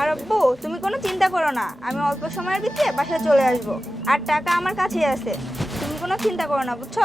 আর আব্বু তুমি কোনো চিন্তা করো না। আমি অল্প সময়ের ভিতরে বাসায় চলে আসব। আর টাকা আমার কাছেই আছে। তুমি কোনো চিন্তা করো না বুঝছ?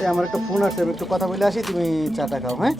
এই আমার একটা ফোন আসছে আমি একটু কথা বলে আসি তুমি চাটা খাও হ্যাঁ?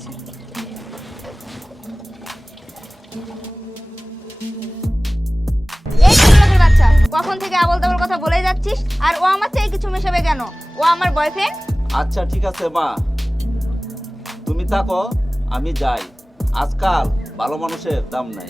কখন থেকে আবল তাবল কথা বলে যাচ্ছিস? আর ও আমার চেয়ে কিছু মেশাবে কেন? ও আমার বয়ফ্রেন্ড আচ্ছা ঠিক আছে মা। তুমি থাকো আমি যাই। আজকাল ভালো মানুষের দাম নাই।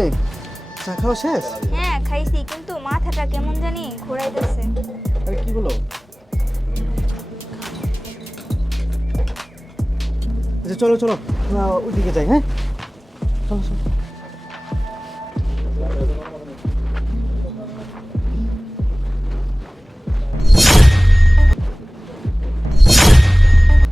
এই চা খাওয়া শেষ? হ্যাঁ খাইছি কিন্তু মাথাটা কেমন জানি ঘোরাইতেছে। আরে কি বলো আচ্ছা চলো চলো আমরা ওইদিকে যাই হ্যাঁ? চলো চলো।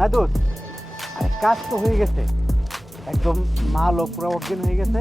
হ্যাঁ দোস্ত আরে, কাজ তো হয়ে গেছে। একদম মাল ও পুরো অজ্ঞান হয়ে গেছে।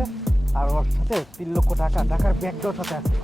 আর ওর সাথে তিন লক্ষ টাকা টাকার ব্যাগটাও সাথে আছে।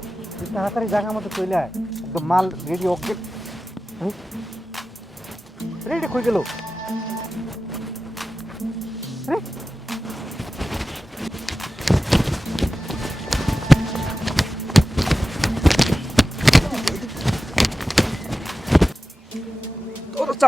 তাড়াতাড়ি জায়গা মতো চলে আয়। একদম মাল রেডি অজ্ঞান রেডি কই গেল? আরে!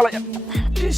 এখানে আরে?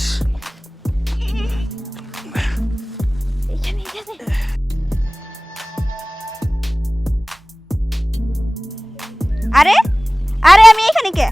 আরে আমি এখানে কে?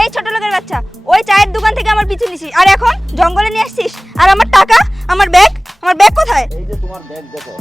এই ছোট লোকের বাচ্চা। ওই চায়ের দোকান থেকে আমার পিছু নিছিস আর এখন জঙ্গলে নিয়ে আসছিস? আর আমার টাকা? আমার ব্যাগ? আমার ব্যাগ কোথায়? এই যে তোমার ব্যাগ দেখো।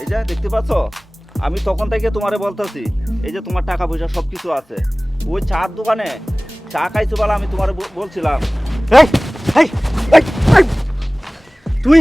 এই যে দেখতে পাচ্ছ? আমি তখন থেকে তোমারে বলতেছি এই যে তোমার টাকা পয়সা সব কিছু আছে। ওই চার দোকানে চা খাইছো বলে আমি তোমারে বলছিলাম। এই! তুই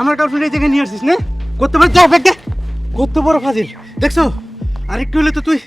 আমার গার্লফ্রেন্ড এই জায়গায় নিয়ে আসিস না। করতে পারছিস যা ব্যাগ কত বড় ফাজিল। দেখছ? আরেকটু হলে তো তুই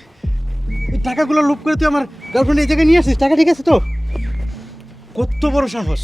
টাকাগুলো লুপ করে তুই আমার গার্লফ্রেন্ড এই জায়গায় নিয়ে আসছিস টাকা ঠিক আছে তো? কত বড় সাহস।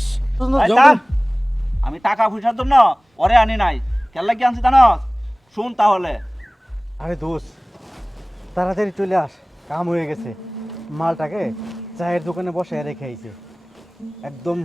আমি টাকা পয়সার জন্য ওরে আনি নাই। কেল্লা কি আনছি জানো? শুন তাহলে। আরে দোষ তাড়াতাড়ি চলে আস। কাম হয়ে গেছে। মালটাকে চায়ের দোকানে বসে রেখে আইছে। একদম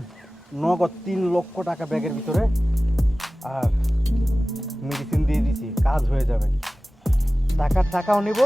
নগদ তিন লক্ষ টাকা ব্যাগের ভিতরে আর মেডিসিন দিয়ে দিছি কাজ হয়ে যাবে। টাকার টাকাও নেব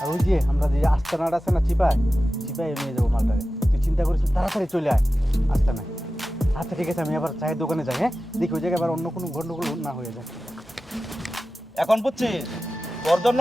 আর ওই যে আমরা যে আস্তানাটা আছে না চিপায় চিপায় নিয়ে যাব মালটাকে। তুই চিন্তা করিস তাড়াতাড়ি চলে আয় আস্তানায়। আচ্ছা ঠিক আছে আমি আবার চায়ের দোকানে যাই হ্যাঁ? দেখি ওই জায়গায় আবার অন্য কোনো গন্ডগোল না হয়ে যায়। এখন বুঝছিস তোর জন্য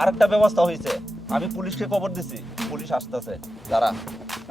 আরেকটা ব্যবস্থা হয়েছে আমি পুলিশকে খবর দিছি পুলিশ আসতেছে। দাঁড়া?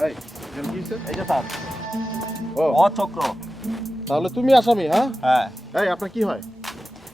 এই যে স্যার ও। ও তাহলে তুমি আসামি হ্যাঁ? হ্যাঁ। এই আপনার কি হয়?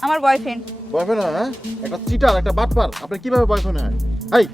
আমার বয়ফ্রেন্ড বয়ফ্রেন্ড হয় হ্যাঁ? একটা চিটার একটা বাটপার। আপনার কীভাবে বয়ফ্রেন্ড হয়? এই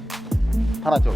থানা চল।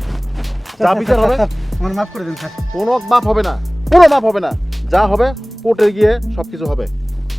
যা বিচার হবে। আমার মাফ করে দিন স্যার। কোনো মাপ হবে না। কোনো মাপ হবে না। যা হবে কোর্টে গিয়ে সব কিছু হবে।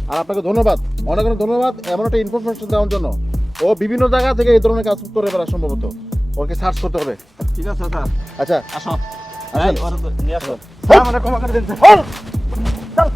আর আপনাকে ধন্যবাদ। অনেক অনেক ধন্যবাদ এমন একটা ইনফরমেশন দেওয়ার জন্য। ও বিভিন্ন জায়গা থেকে এই ধরনের কাজ করে বেড়া সম্ভবত। ওকে সার্চ করতে হবে। ঠিক আছে স্যার। আচ্ছা। আসো। নিয়ে আসো। স্যার, আমাকে ক্ষমা করে দিন। চল।